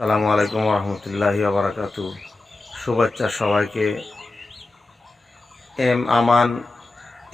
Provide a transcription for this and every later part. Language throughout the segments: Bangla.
সালামু আলাইকুম রহমতুল্লাহি আবরাকাতু শুভেচ্ছা সবাইকে। এম আমান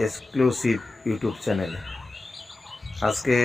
এক্সক্লুসিভ ইউটিউব চ্যানেলে। আজকে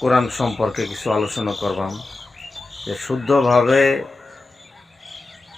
কোরআন সম্পর্কে কিছু আলোচনা করবাম। যে শুদ্ধভাবে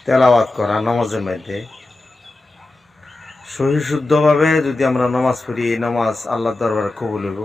তেলাওয়াত করা নামাজের মধ্যে। সহি শুদ্ধভাবে যদি আমরা নামাজ পড়ি নামাজ আল্লাহ দরবারে কবুল হইব।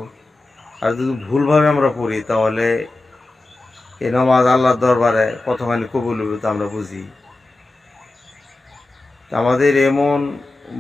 আর যদি ভুলভাবে আমরা পড়ি, তাহলে এই নমাজ আল্লাহর দরবারে কতখানি কবুল হবে তা আমরা বুঝি। আমাদের এমন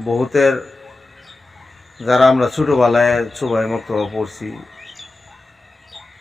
বহুতের যারা আমরা ছোটোবেলায় সবাই মুক্ত পড়ছি,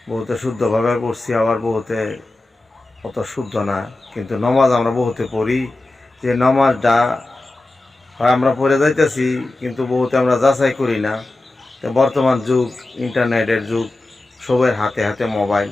বহুতে শুদ্ধভাবে পড়ছি, আবার বহুতে অত শুদ্ধ না। কিন্তু নমাজ আমরা বহুতে পড়ি। যে নমাজটা হয় আমরা পড়ে যাইতেছি, কিন্তু বহুতে আমরা যাচাই করি না। তো বর্তমান যুগ, ইন্টারনেটের যুগ, সবের হাতে হাতে মোবাইল।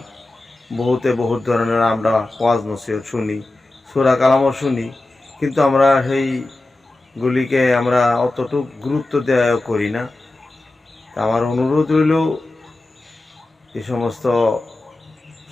বহুতে বহুত ধরনের আমরা ওয়াজ নসিহত শুনি, সুরা কালামও শুনি, কিন্তু আমরা সেই গুলিকে আমরা অতটুক গুরুত্ব দেওয়া করি না। আমার অনুরোধ রইল এই সমস্ত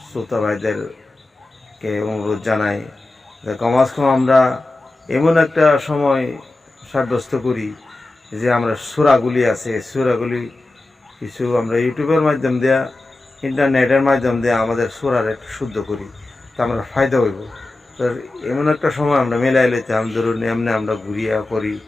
শ্রোতা ভাইদেরকে অনুরোধ জানাই, যে কমাস কম আমরা এমন একটা সময় সাব্যস্ত করি যে আমরা সুরাগুলি আছে, সুরাগুলি কিছু আমরা ইউটিউবের মাধ্যম দেয়া ইন্টারনেটের মাধ্যম দিয়ে আমাদের সুরার একটু শুদ্ধ করি, তা আমরা ফায়দা হইব। তো এমন একটা সময় আমরা মেলাই লইতাম, ধরুন এমনি আমরা ঘুরিয়া করি,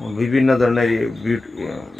বিভিন্ন ধরনের ভিড-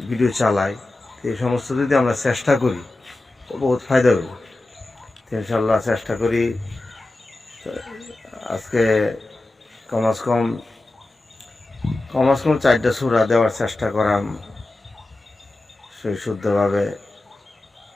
ভিডিও চালাই, তো এই সমস্ত যদি আমরা চেষ্টা করি, তো বহুত ফায়দা হইব। তো ইনশাল্লাহ চেষ্টা করি আজকে কমাস কম কমাস কম চারটা সুরা দেওয়ার চেষ্টা করাম, সেই শুদ্ধভাবে।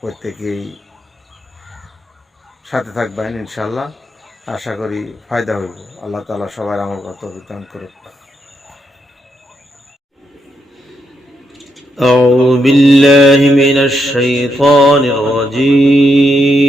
প্রত্যেকেই সাথে থাকবেন ইনশাল্লাহ আশা করি ফায়দা হইব আল্লাহ তালা সবাই আমার কত বিধান করুক أعوذ بالله من الشيطان الرجيم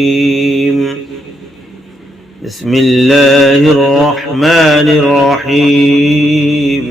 بسم الله الرحمن الرحيم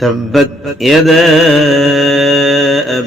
تبت يدا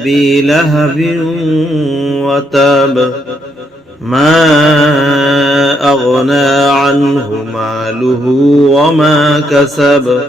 أبي لهب وتاب ما أغنى عنه ماله وما كسب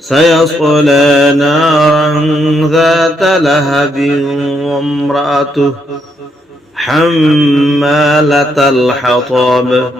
سيصلى نارا ذات لهب وامرأته حمالة الحطب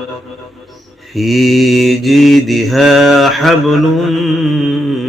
في جيدها حبل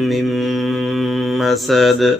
من مسد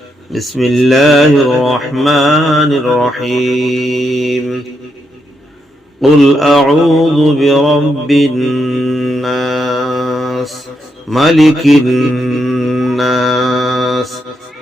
بسم الله الرحمن الرحيم. قل أعوذ برب الناس ملك الناس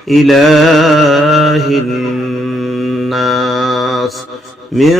إله الناس. من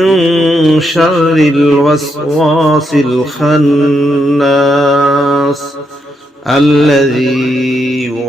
شر الوسواس الخناس الذي